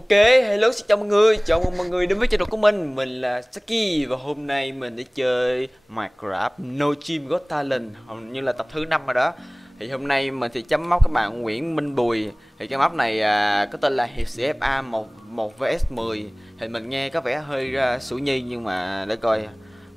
Ok, hello xin chào mọi người, chào mừng mọi người đến với channel của mình. Mình là Saki và hôm nay mình để chơi Minecraft No Gym Got Talent Hầu như là tập thứ năm rồi đó. Thì hôm nay mình sẽ chấm móc các bạn Nguyễn Minh Bùi. Thì cái móc này à, có tên là Hiệp sĩ FA 1, 1 vs 10 Thì mình nghe có vẻ hơi uh, sủ nhi nhưng mà để coi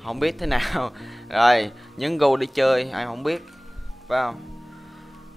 Không biết thế nào. Rồi, nhấn go đi chơi, ai không biết Phải không?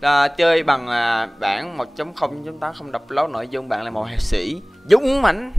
À, chơi bằng à, bản 1.0.8 không đọc lót nội dung bạn là một hiệp sĩ. Dũng mãnh.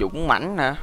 Dũng mãnh hả?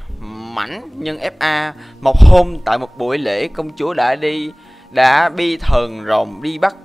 Mãnh nhân fa một hôm tại một buổi lễ công chúa đã đi đã bi thần rồng đi bắt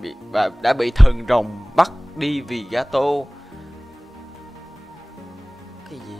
bị và đã bị thần rồng bắt đi vì gato cái gì?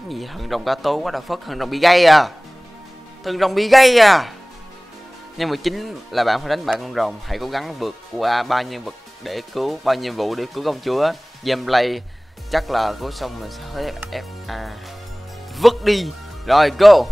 Cái gì thần rồng gato quá đà phất thần rồng bị gây à? Thần rồng bị gây à? Nhân vật chính là bạn phải đánh bại con rồng. Hãy cố gắng vượt qua ba nhân vật để cứu ba nhiệm vụ để cứu công chúa. Gameplay chắc là cứu xong mình sẽ hơi fa vứt đi. Rồi go.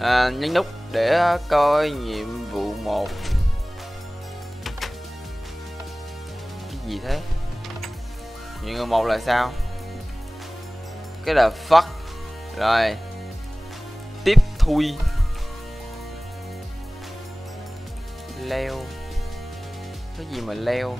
À, nhấn nút để coi nhiệm vụ một. Cái gì thế? Nhiệm vụ một là sao? Cái là fuck. Rồi tiếp thui. Leo. Cái gì mà leo?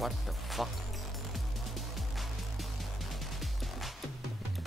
What the fuck?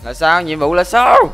Là sao? Nhiệm vụ là sao?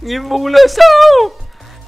Nhiệm vụ là sao?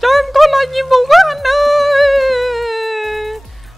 Cho em có lại nhiệm vụ với anh ơi!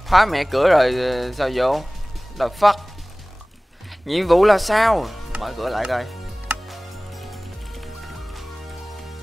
Phá mẹ cửa rồi ờ, sao vô? The fuck? Nhiệm vụ là sao? Mở cửa lại coi.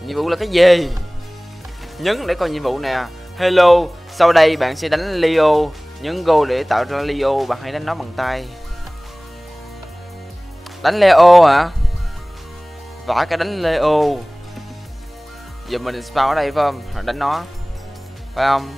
Nhiệm vụ là cái gì? Nhấn để coi nhiệm vụ nè. Hello, sau đây bạn sẽ đánh leo. Nhấn go để tạo ra leo bạn hãy đánh nó bằng tay. Đánh leo hả? Vả cái đánh leo. Giờ mình spawn ở đây, phải không? Rồi đánh nó. Phải không?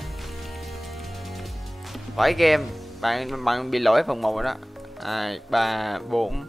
Phải game. Bạn bạn bị lỗi phần một rồi đó. 2, 3, 4,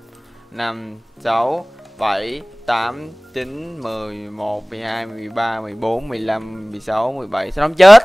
5, 6, 7, 8, 9, 10, 11, 12, 13, 14, 15, 16, 17 Sao nó không chết?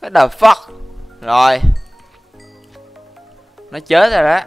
What the fuck? Rồi. Nó chết rồi đó.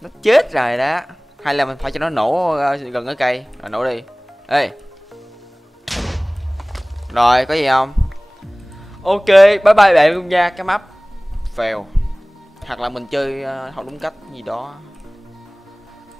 Nó chết rồi đó. Hay là mình phải cho nó nổ ờ, gần cái cây. Rồi nổ đi. Ê. Rồi có gì không? Ok bye bye bạn luôn nha. Cái map Fail hoặc là mình chơi ờ, không đúng cách gì đó.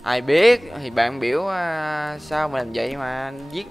Ai biết thì bạn biểu ờ, sao mà làm vậy mà giết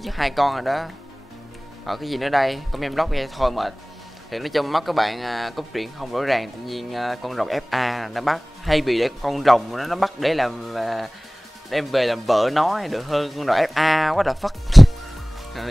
giết hai con rồi đó. Ở cái gì nữa đây? Con em block vậy thôi mệt. Thì nói chung mắt các bạn à, cốt truyện không rõ ràng. Tự nhiên à, con rồng fa nó bắt hay vì để con rồng nó nó bắt để làm à, đem về làm vợ nó được hơn. Con rồng fa quá là phất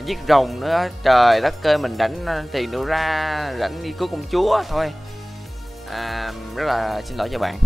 giết rồng nữa trời đất ơi mình đánh tiền đâu ra rảnh đi cứu công chúa thôi à, rất là xin lỗi cho bạn.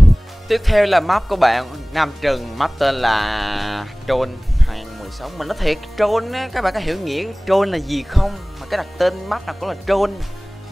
Tiếp theo là map của bạn nam trừng map tên là troll 2016 mình nói thiệt Trôn á các bạn có hiểu nghĩa Trôn là gì không? Mà cái đặt tên map nào cũng là Trôn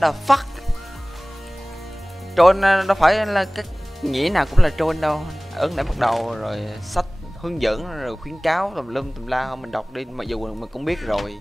là fuck? Trôn à, đâu phải là cái nghĩa nào cũng là Trôn đâu. Ấn để bắt đầu rồi sách hướng dẫn rồi khuyến cáo tùm lum tùm la không mình đọc đi mặc dù mình cũng biết rồi.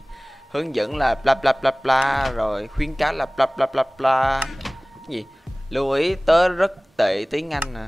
Hướng dẫn là bla bla bla bla rồi khuyến cáo là bla bla bla bla. Gì? Lưu ý, tớ rất tệ tiếng anh nè.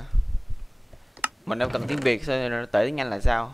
Mình đâu cần tiếng việt sao tệ tiếng anh là sao?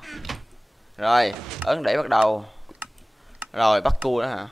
Rồi, ấn để bắt đầu. Rồi, bắt cua đó hả?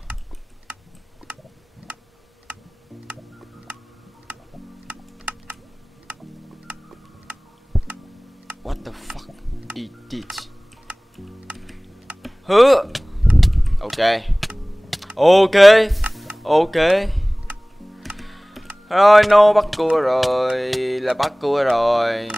What the fuck it did? Hứa ok. Ok ok rồi no bắt cua rồi là bắt cua rồi.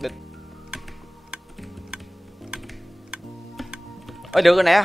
Địch. Ôi được rồi nè.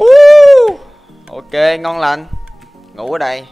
Uh, Ok ngon lành. Ngủ ở đây.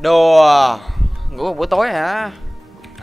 Đùa à, Ngủ một buổi tối hả?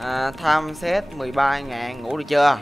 À, Tham xét 13 ngàn Ngủ được chưa?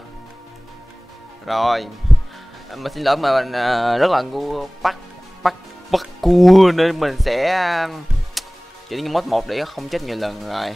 Rồi Mình xin lỗi mà mình uh, rất là ngu bắt bắt cua nên mình sẽ um, chỉ đến mod một để không chết nhiều lần rồi.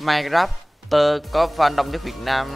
Minecraft có fan đông nhất Việt Nam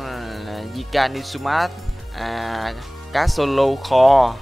là Zika Nisumat à cá solo kho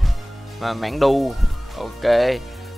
và mảng đu. Ok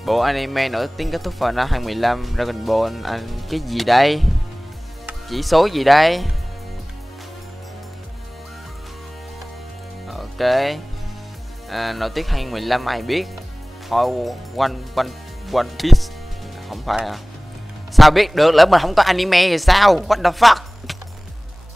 bộ anime nổi tiếng kết thúc vào năm 2015 Dragon Ball anh cái gì đây? Chỉ số gì đây? Ok. À, nổi tiếng 2015 ai biết? Thôi one one one piece. Không phải à? Sao biết được? Lỡ mình không có anime thì sao? What the fuck?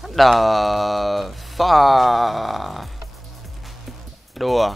What the fuck? Đùa.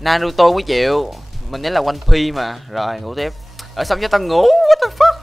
Naruto mới chịu. Mình nhớ là One Piece mà. Rồi, ngủ tiếp. Ở xong cho tao ngủ. What the fuck?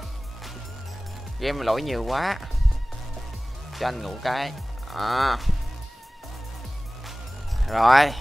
Game lỗi nhiều quá. Cho anh ngủ cái. À. rồi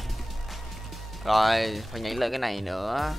rồi phải nhảy lên cái này nữa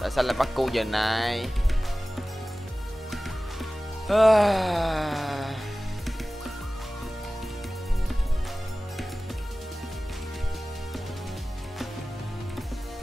tại sao lại bắt cu giờ này à.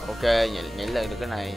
ok nhảy, nhảy lên được cái này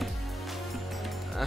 à.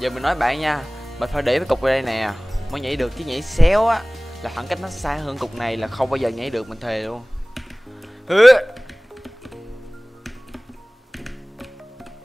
giờ mình nói bạn nha mình phải để cái cục ở đây nè mới nhảy được chứ nhảy xéo á là khoảng cách nó xa hơn cục này là không bao giờ nhảy được mình thề luôn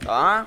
đó.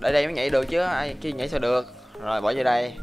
Đây đây mới nhảy được chứ. Ai kia nhảy sao được? Rồi bỏ vô đây.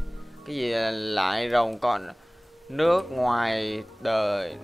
Cái gì lại rồng còn nước ngoài đời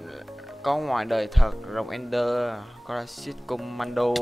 có ngoài đời thật rồng ender Corasit commando.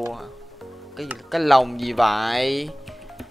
Cái gì cái lồng gì vậy?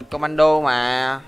Commando mà.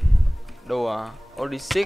Đùa Odyssey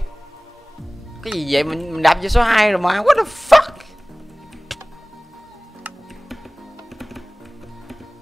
cái gì vậy? Mình, mình đạp vô số 2 rồi mà. What the fuck?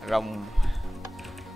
Rồng.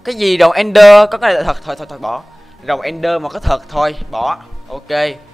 Cái gì rồng ender? Có cái này thật thôi thôi thôi bỏ. Rồng ender mà có thật thôi bỏ. Ok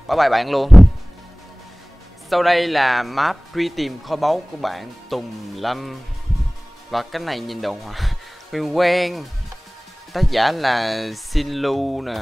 bỏ bài bạn luôn. Sau đây là map truy tìm kho báu của bạn Tùng Lâm. Và cái này nhìn đồ họa quen quen. Tác giả là Sinlu nè.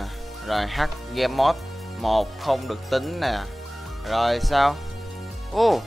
Rồi H Gamemod một không được tính nè. Rồi sao? Ô oh,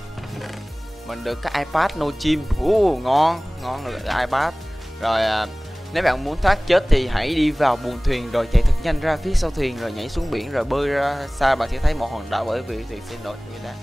Mình được cái iPad no chim Ô oh, ngon Ngon được cái iPad. Rồi à, nếu bạn muốn thoát chết thì hãy đi vào buồng thuyền rồi chạy thật nhanh ra phía sau thuyền rồi nhảy xuống biển rồi bơi ra xa. Bạn sẽ thấy một hòn đảo bởi vì thuyền sẽ nổi như đá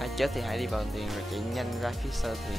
hay chết thì hãy đi vào thuyền rồi chạy nhanh ra phía sau thuyền.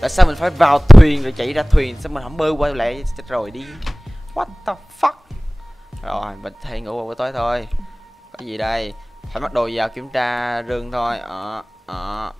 Tại sao mình phải vào thuyền rồi chạy ra thuyền? Sao mình không bơi qua lại rồi đi? What the fuck? Rồi mình thay ngủ vào buổi tối thôi. Có gì đây? Phải bắt đồ vào kiểm tra rương thôi. Ờ ờ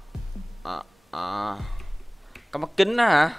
ờ ờ. Có mắt kính đó hả?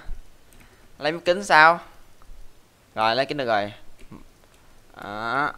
Lấy mắt kính sao? Rồi lấy kính được rồi. Đó.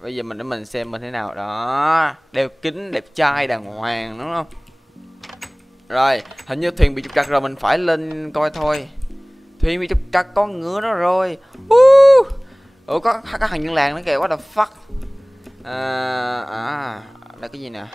Bây giờ mình để mình xem mình thế nào. Đó. Đeo kính đẹp trai đàng hoàng đúng không? Rồi, hình như thuyền bị trục trặc rồi mình phải lên coi thôi. Thuyền bị trục trặc con ngựa đó rồi. Uh. Ủa có, có thằng nhân làng nó kìa, what the fuck? À, à đây cái gì nè?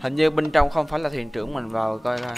Hình như bên trong không phải là thuyền trưởng mình vào coi coi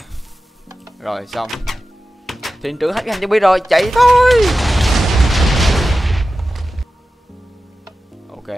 Rồi xong. Thuyền trưởng hết cái hành chuẩn rồi, chạy thôi Ok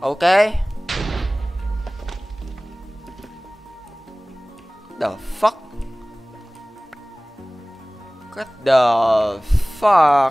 Ok the fuck? What the fuck?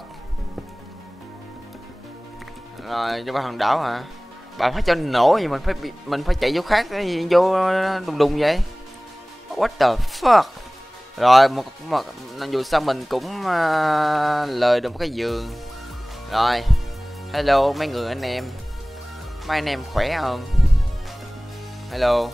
Rồi cho ba thằng đảo hả? Bạn phải cho nổ gì mình phải bị mình phải chạy vô khác cái gì vô đùng đùng vậy? What the fuck? Rồi một, một dù sao mình cũng uh, lời được một cái giường. Rồi. Hello mấy người anh em. Mấy anh em khỏe không? Hello.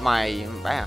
Mày bả à?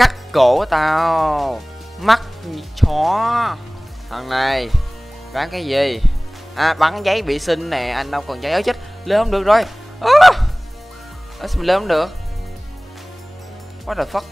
cắt cổ tao mắt như chó thằng này bán cái gì à bắn giấy bị sinh nè anh đâu còn giấy ớ chết lên không được rồi à, mình lên không được what the fuck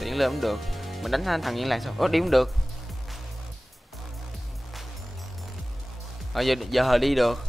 tiện lên không được mình đánh thằng nhiên lạc sao? Ớ đi không được. Rồi giờ giờ đi được.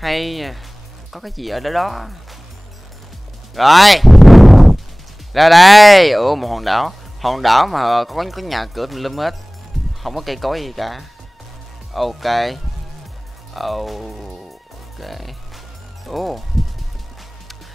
Hay có cái gì ở đó đó? Rồi. Ra đây. Ủa một hòn đảo hòn đảo mà có có nhà cửa lum hết. Không có cây cối gì cả. Ok. Ok. Ồ.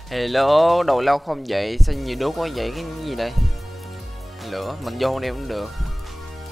Hello đầu lâu không vậy sao nhiều đứa có vậy cái gì đây? Lửa mình vô đây cũng được.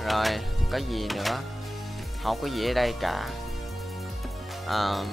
Rồi có gì nữa? Không có gì ở đây cả. Um,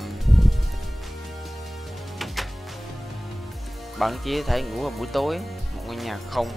bạn chỉ có thể ngủ vào buổi tối một ngôi nhà không.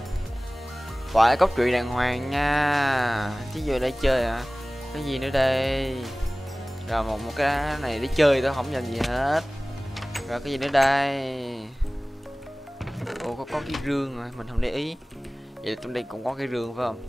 Phải cốc chuyện đàng hoàng nha. Chứ giờ đây chơi à cái gì nữa đây? Rồi một một cái này để chơi tôi không làm gì hết. Rồi cái gì nữa đây? Ồ có có cái rương rồi mình không để ý vậy trong đây cũng có cái rương, phải không?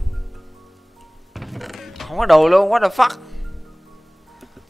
Không có đồ luôn, what the fuck?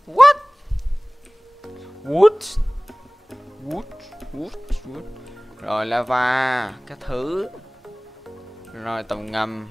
What? Wood? Wood? Wood? Wood? Rồi lava cái thứ. Rồi tầm ngầm.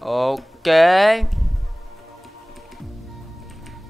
Ok.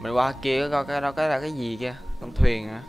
Mình qua kia coi cái đó, cái là cái gì kia? Con thuyền hả?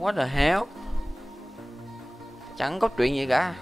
What the hell? Chẳng có chuyện gì cả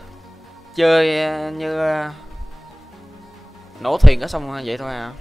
chơi ờ, như ờ, nổ thuyền ở xong vậy thôi à.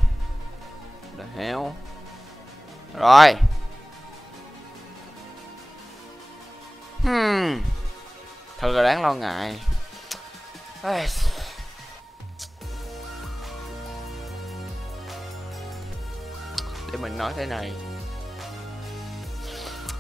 The hell rồi. Hmm. thật là đáng lo ngại. Ai, để mình nói thế này.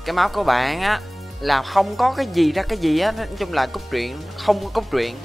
Cái máu của bạn á là không có cái gì ra cái gì á nói chung là cốt truyện không có cốt truyện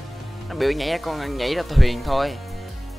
nó biểu nhảy ra con nhảy ra thuyền thôi.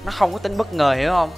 Nó không có tính bất ngờ, hiểu không?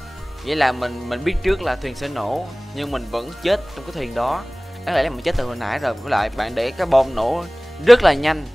Vậy là mình mình biết trước là thuyền sẽ nổ, nhưng mình vẫn chết trong cái thuyền đó. Có lẽ là mình chết từ hồi nãy rồi. Với lại bạn để cái bom nổ rất là nhanh.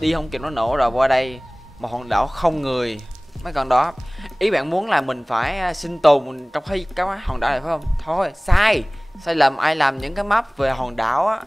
Đi không kịp nó nổ rồi qua đây một hòn đảo không người. Mấy con đó, ý bạn muốn là mình phải à, sinh tồn trong khi cái hòn đảo này phải không? Thôi, sai. Sai lầm, ai làm những cái map về hòn đảo á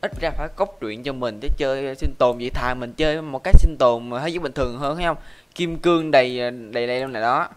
ít ra phải cốt truyện cho mình chứ chơi sinh tồn vậy thà mình chơi một cái sinh tồn mà thấy giới bình thường hơn thấy không? Kim cương đầy đầy đầy này đó.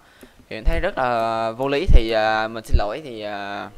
Thì mình thấy rất là vô lý thì uh, mình xin lỗi thì uh,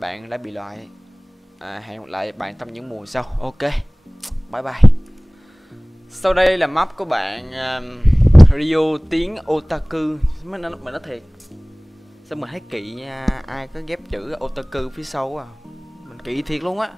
bạn đã bị loại. À, hẹn gặp lại bạn trong những mùa sau. Ok bye bye. Sau đây là map của bạn um, Rio tiếng otaku. Mình nó mình nói thiệt? Sao mình thấy kỵ nha? Ai có ghép chữ otaku phía sau à mình kỵ thiệt luôn á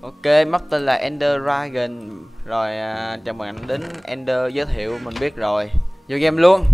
ok map tên là Ender Dragon. Rồi à, chào mừng anh đến Ender giới thiệu mình biết rồi. Vô game luôn.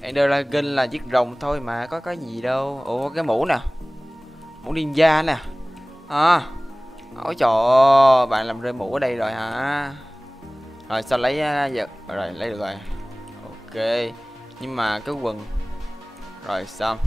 Ender Dragon là chiếc rồng thôi mà có cái gì đâu. Ủa cái mũ nè. Mũ ninja nè. À ôi trời ơi, bạn làm rơi mũ ở đây rồi hả? Rồi sao lấy à, vật, giật rồi lấy được rồi. Ok nhưng mà cái quần. Rồi xong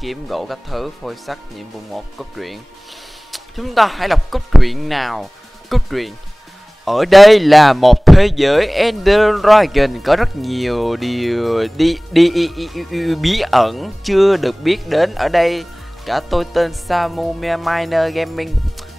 kiếm gỗ các thứ phôi sắt nhiệm vụ một cốt truyện chúng ta hãy đọc cốt truyện nào? Cốt truyện ở đây là một thế giới Ender Dragon có rất nhiều điều đi đi, đi, đi, bí ẩn chưa được biết đến. Ở đây. Cả tôi tên Samu Miner Gaming.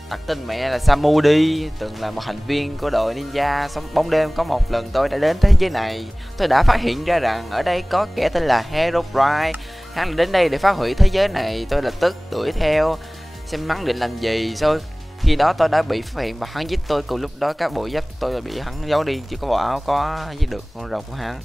Đặt tên mẹ là Samu đi từng là một thành viên của đội ninja. Sống bóng đêm có một lần tôi đã đến thế giới này. Tôi đã phát hiện ra rằng ở đây có kẻ tên là hero bright hắn đến đây để phá hủy thế giới này. Tôi lập tức đuổi theo xem mắng định làm gì rồi khi đó tôi đã bị phát hiện và hắn giết tôi. Cùng lúc đó các bộ giáp tôi bị hắn giấu đi. Chỉ có bộ áo có giết được con rồng của hắn.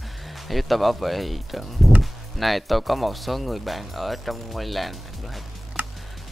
Hãy giúp tôi bảo vệ trận này, tôi có một số người bạn ở trong ngôi làng.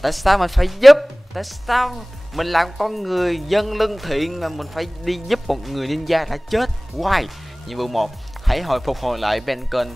Tại sao mình phải giúp? Tại sao mình làm con người dân lương thiện mà mình phải đi giúp một người ninja đã chết? Why? Nhiệm vụ một, hãy hồi phục hồi lại beacon.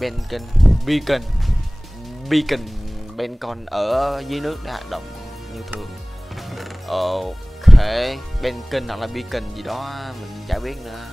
Beacon. Beacon. Beacon beacon ở dưới nước để hoạt động như thường. Ok beacon hoặc là beacon gì đó mình chả biết nữa.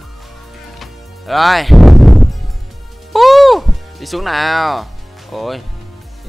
Rồi. Uh, đi xuống nào. Ôi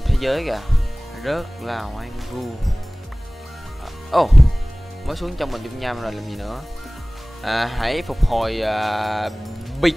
thế giới kìa. Rất là hoang vu. Ờ, Ồ oh, mới xuống trong mình dung nham rồi làm gì nữa? À, hãy phục hồi uh, big,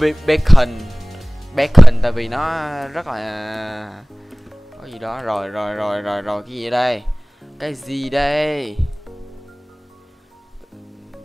big bacon bacon tại vì nó rất là à, có gì đó, rồi rồi rồi rồi rồi, cái gì đây? Cái gì đây?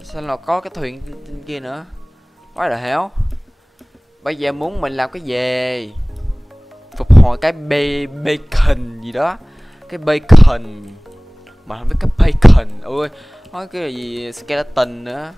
Sao là có cái thuyền trên kia nữa? Quá là héo. Bây giờ muốn mình làm cái gì? Phục hồi cái bê bacon gì đó. Cái bacon. Mà không biết cái bacon. Ôi, nói cái gì skeleton nữa.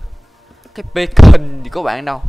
Cái bacon thì có bạn đâu.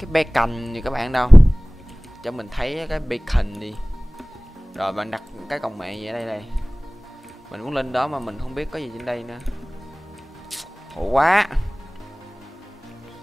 Cái bacon thì các bạn đâu. Cho mình thấy cái bacon đi rồi, bạn đặt cái còng mẹ gì ở đây đây. Mình muốn lên đó mà mình không biết có gì trên đây nữa. Khổ quá.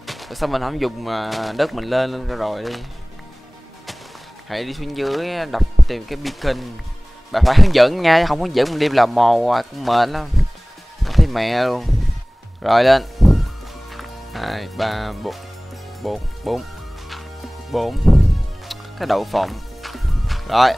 Tại sao mình không dùng à, đất mình lên luôn rồi đi? Hãy đi xuống dưới à, đập tìm cái beacon. Bà phải hướng dẫn nha không hướng dẫn mình đi làm màu à, cũng mệt lắm. Không thấy mẹ luôn. Rồi, lên. Hai, ba, bốn bốn bốn bốn. Cái đậu phộng. Rồi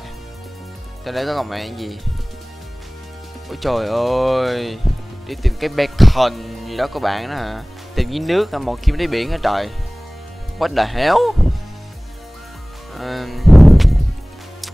trên đấy có còn mẹ gì? Ôi trời ơi đi tìm cái bacon gì đó các bạn đó hả? Tìm dưới nước hả một kim đáy biển hả trời. What the hell? À,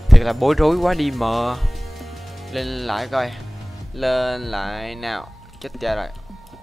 Thật là bối rối quá đi mờ lên lại coi. Lên lại nào. Chết cha rồi.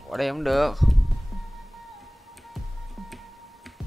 Ở đây không được.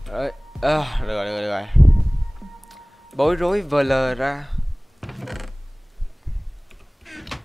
Ơ, à, được rồi được rồi, được rồi bối rối vờ lờ ra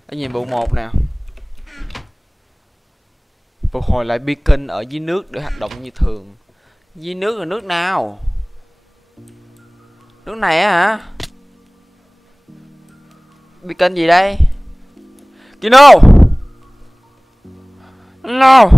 ở nhiệm vụ một nè. Phục hồi lại beacon ở dưới nước để hoạt động như thường. Dưới nước là nước nào? Nước này á hả? Beacon gì đây? Kino! No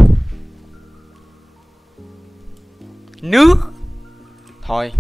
Nước! Thôi.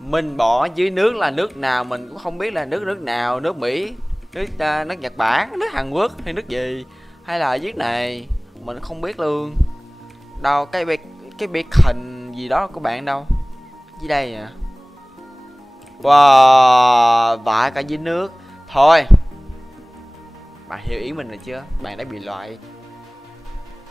Mình bỏ dưới nước là nước nào Mình cũng không biết là nước nước nào Nước Mỹ Nước uh, nước Nhật Bản Nước Hàn Quốc hay nước gì. Hay là dưới này Mình không biết luôn. Đâu cái biệt cái biệt hình gì đó của bạn đâu? Dưới đây à. Wow Vả cả dưới nước. Thôi Bạn hiểu ý mình rồi chưa? Bạn đã bị loại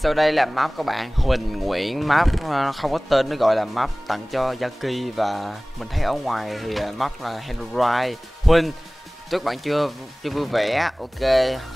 sau đây là map của bạn, Huỳnh Nguyễn. Map ờ, không có tên nó gọi là map tặng cho Yaki Và mình thấy ở ngoài thì ờ, map là Henry. Huỳnh, Chúc bạn chưa chưa vui vẻ. Ok,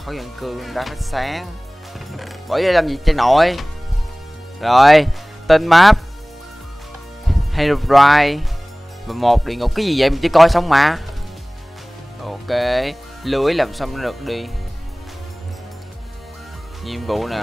Khói dân cư đã phát sáng. Bởi đây làm gì chơi nội Rồi, Tên map, Henry. Và một địa ngục. Cái gì vậy? Mình chỉ coi xong mà. Ok, lưới làm xong được đi? Nhiệm vụ nè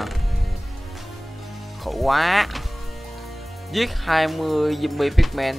khổ quá. Giết 20 zombie pigman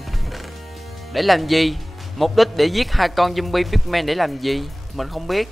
để làm gì? Mục đích để giết hai con zombie pigman để làm gì? Mình không biết.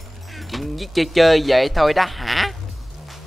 Chuyện giết chơi chơi vậy thôi đó hả?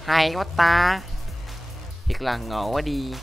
Hay quá ta. Thiệt là ngộ quá đi.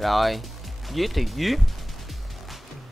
Rồi, giết thì giết.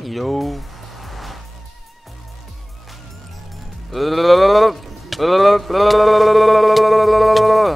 Gì đâu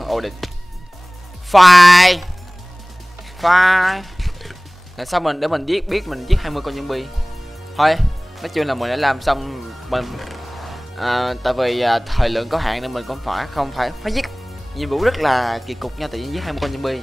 ổn định phai phai Để sao mình để mình giết biết mình giết 20 con zombie? Thôi nói chung là mình đã làm xong mình à, tại vì à, thời lượng có hạn nên mình cũng phải không phải phải giết. Nhiệm vụ rất là kỳ cục nha tự nhiên giết 20 con zombie.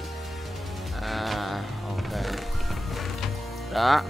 À, ok. Đó.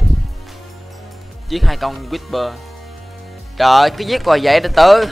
Giết hai con whisper. Trời cứ giết hoài vậy đã tử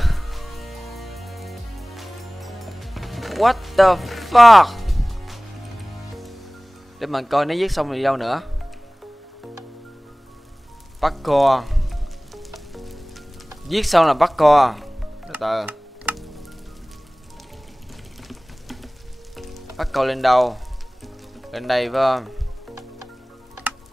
What the fuck? Để mình coi nó giết xong thì đâu nữa. Bắt co. Giết xong là bắt co. Từ từ. Bắt co lên đâu Lên đây, phải không?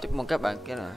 Chúc mừng các bạn cái này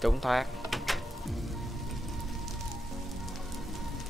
trốn thoát.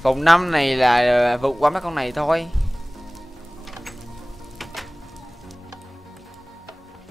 Vòng năm này là vượt qua mấy con này thôi.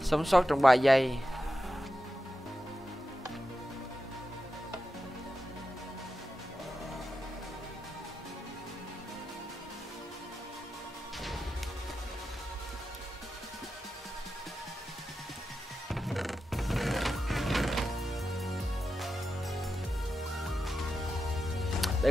Sống sót trong 3 giây.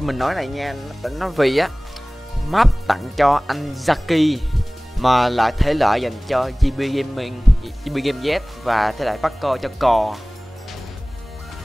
Mình nói này nha nó vì á map tặng cho anh Zaki mà lại thể loại dành cho GB Gaming, GB Game Z và thể loại Paco cho cò.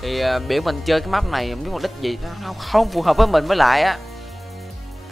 Thì uh, biểu mình chơi cái map này không biết mục đích gì nó không, không phù hợp với mình với lại á.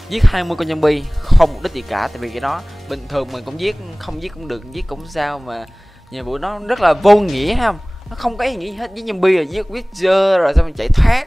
Giết 20 con zombie không mục đích gì cả tại vì cái đó bình thường mình cũng giết không giết cũng được giết cũng sao mà nhiệm vụ nó rất là vô nghĩa không? Nó không có ý nghĩa hết với zombie rồi giết witcher rồi sao mình chạy thoát.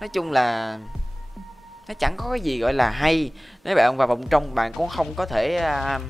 Nói chung là nó chẳng có cái gì gọi là hay. Nếu bạn vào vòng trong bạn cũng không có thể uh,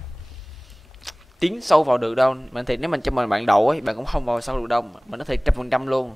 tiến sâu vào được đâu. Mình thì nếu mình cho mình bạn đậu ấy bạn cũng không vào sâu được đâu mình nó thiệt trăm phần trăm luôn.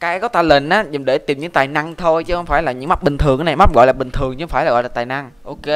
Cái có talent á dùng để tìm những tài năng thôi chứ không phải là những mắt bình thường. Cái này mắt gọi là bình thường chứ không phải là gọi là tài năng. Ok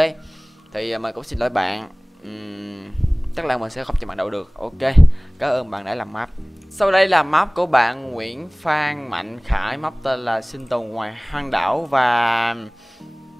thì à, mình cũng xin lỗi bạn. Uhm, chắc là mình sẽ không cho bạn đậu được. Ok cảm ơn bạn đã làm map. Sau đây là map của bạn Nguyễn Phan Mạnh Khải. Map tên là sinh tồn ngoài hoang đảo và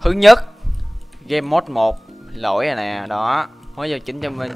hướng nhất game mode 1 lỗi rồi nè đó. Mới giờ chỉnh cho mình.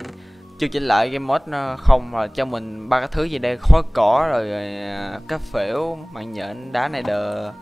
Chưa chỉnh lại game mode nó không rồi cho mình ba cái thứ gì đây? Khói cỏ rồi, ờ, cái phễu mạng nhện đá này đờ.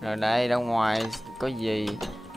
Rồi đây ra ngoài có gì?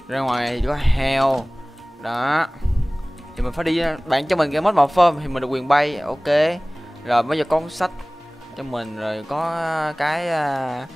Ra ngoài có heo. Đó thì mình phải đi à, bạn cho mình cái mod một phơm thì mình được quyền bay ok. Rồi bây giờ có cuốn sách cho mình rồi có cái à,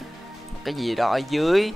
cái gì đó ở dưới.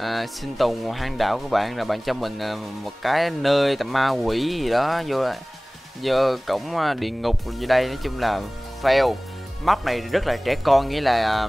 À, sinh tồn hang đảo của bạn là bạn cho mình à, một cái nơi tầm ma quỷ gì đó vô vô cổng địa ngục như đây. Nói chung là fail. Map này rất là trẻ con nghĩa là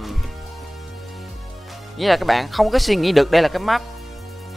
nghĩa là các bạn không có suy nghĩ được đây là cái map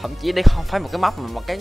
thậm chí đây không phải một cái map mà một cái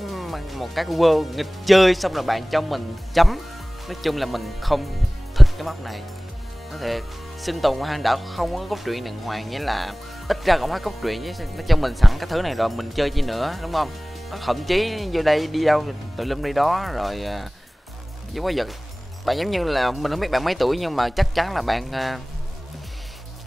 một cái world nghịch chơi xong rồi bạn cho mình chấm. Nói chung là mình không thích cái map này. Có thể sinh tồn hoang đảo không có cốt truyện đàng hoàng nghĩa là ít ra cũng phải cốt truyện chứ nó cho mình sẵn cái thứ này rồi mình chơi chi nữa đúng không? Nó thậm chí vô đây đi đâu tụi lum đi đó rồi à, với quá giật bạn giống như là mình không biết bạn mấy tuổi nhưng mà chắc chắn là bạn à,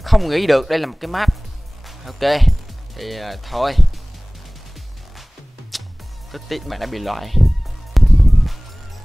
không nghĩ được đây là một cái map. Ok thì à, thôi rất tiếc bạn đã bị loại.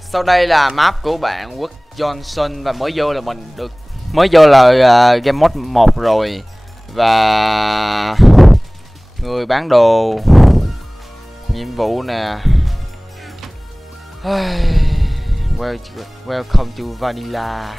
Sau đây là map của bạn Quốc Johnson và mới vô là mình được mới vô là uh, game mode 1 rồi. Và người bán đồ nhiệm vụ nè. Well, welcome to vanilla.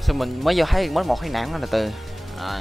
Sao mình mới vô thấy mới một hay nản đó là từ. À.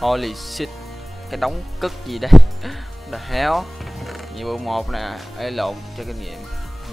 holy shit cái đóng cất gì đây? The hell? Nhiệm vụ một nè, ê, lộn cho kinh nghiệm.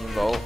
Nhiệm vụ.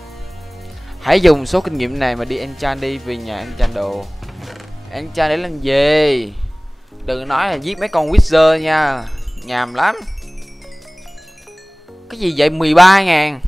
Hãy dùng số kinh nghiệm này mà đi enchant đi vì nhà enchant đồ. Enchant để làm gì? Đừng nói là giết mấy con wizard nha. Nhàm lắm. Cái gì vậy? 13 ngàn.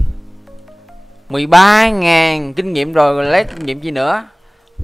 13 ngàn kinh nghiệm rồi lấy kinh nghiệm gì nữa?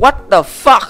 What the fuck?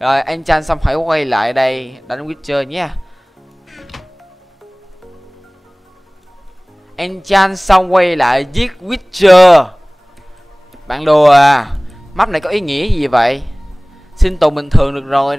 Rồi enchant xong hãy quay lại đây, Đánh Witcher nhé. Enchant xong quay lại giết Witcher. Bạn đùa à Map này có ý nghĩa gì vậy? Sinh tồn bình thường được rồi.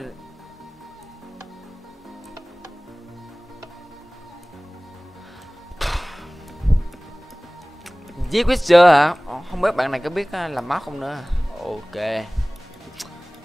Giết Witcher hả? Không biết bạn này có biết à, làm map không nữa. Ok.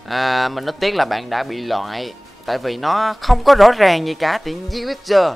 À, Mình nói tiếc là bạn đã bị loại Tại vì nó không có rõ ràng gì cả. Tiện giết Witcher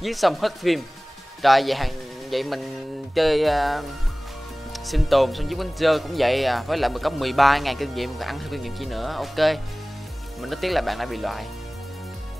Giết xong hết phim Trời vậy hàng vậy mình chơi uh, sinh tồn xong với Winter cũng vậy à. Với lại mình có 13 ngàn kinh nghiệm và ăn thêm kinh nghiệm chi nữa ok. Mình rất tiếc là bạn đã bị loại.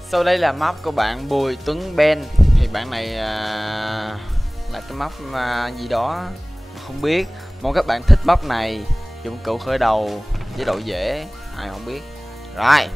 Sau đây là map của bạn Bùi Tuấn Ben. Thì bạn này uh, là cái map mà gì đó không biết. Mong các bạn thích map này. Dụng cụ khởi đầu chế độ dễ ai không biết. Rồi.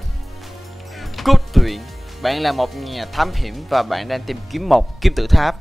Cốt truyện. Bạn là một nhà thám hiểm và bạn đang tìm kiếm một kim tự tháp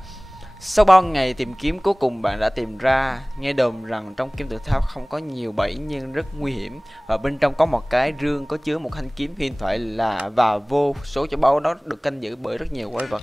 sau bao ngày tìm kiếm cuối cùng bạn đã tìm ra. Nghe đồn rằng trong kim tự tháp không có nhiều bẫy nhưng rất nguy hiểm. Và bên trong có một cái rương có chứa một thanh kiếm huyền thoại là Và vô số châu báu đó được canh giữ bởi rất nhiều quái vật.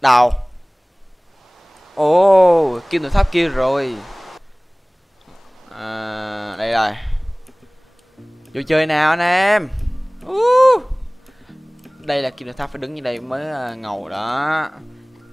Đào. Ồ, oh, kim tự tháp kia rồi. À, Đây rồi. Vô chơi nào anh em. Uh. Đây là kim tự tháp phải đứng như đây mới à, ngầu đó.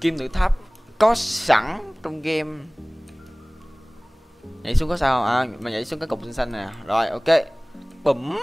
Kim tự tháp có sẵn trong game. Nhảy xuống có sao à mà nhảy xuống cái cục xanh xanh nè à? rồi ok. Bấm.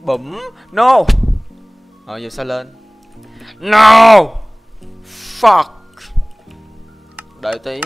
Bấm. No! Rồi giờ sao lên? No! Fuck! Đợi tí.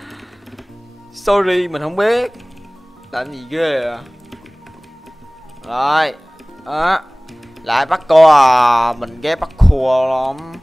Sorry mình không biết. Làm gì ghê à? Rồi. À, lại bắt cô à? Mình ghé bắt khua lắm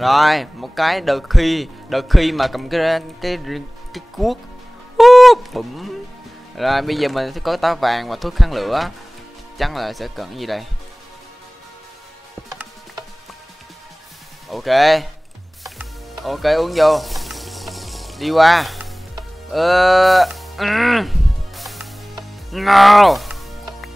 rồi một cái đợt khi đợt khi mà cầm cái cái cái cuốc. Bụm. Rồi bây giờ mình sẽ có tá vàng và thuốc kháng lửa. Chắc là sẽ cần cái gì đây? Ok. Ok uống vô. Đi qua. Ờ uh, no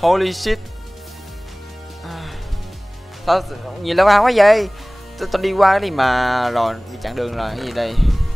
holy shit. À. Sao nhìn lâu quá vậy? Tôi, tôi đi qua đi mà rồi bị chặn đường rồi cái gì đây?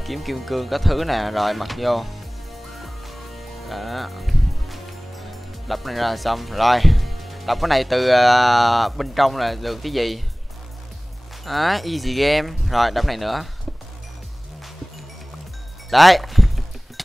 Kiếm kim cương có thứ nè rồi mặc vô. Đó. Đập này ra xong. Rồi đập cái này từ uh, bên trong là được cái gì? À, easy game. Rồi đập này nữa. Đấy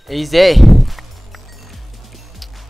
easy.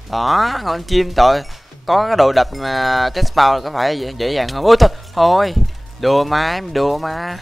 Đó con chim tội có cái đồ đập mà cái spawn có phải dễ, dàng không ôi thôi thôi đùa má, em đùa mà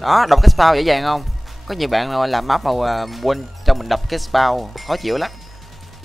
đó đọc cái spawn dễ dàng không? Có nhiều bạn rồi làm map mà à, quên cho mình đọc cái spawn khó chịu lắm.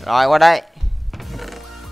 Rồi qua đây.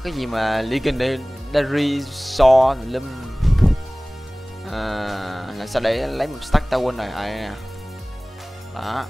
Cái gì mà legendary so lâm à, là sao để lấy một stack tao quên rồi? À, đó.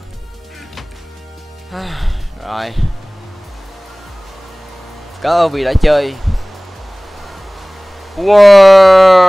Rồi. Cảm ơn vì đã chơi wow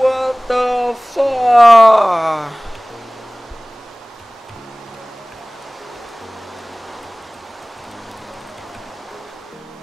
what the fuck?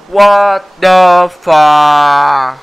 What the fuck?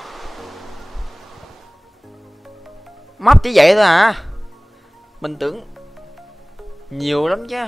Map chỉ vậy thôi à? Mình tưởng nhiều lắm chứ.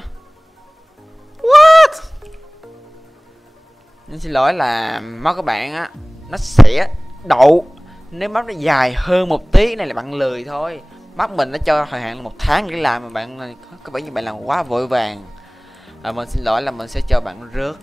Nên xin lỗi là mắt các bạn á nó sẽ đậu. Nếu mắt nó dài hơn một tí này là bạn lười thôi. Mắt mình nó cho thời hạn là một tháng để làm mà bạn có vẻ như bạn làm quá vội vàng. À, mình xin lỗi là mình sẽ cho bạn rớt.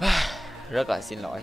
Rất là xin lỗi.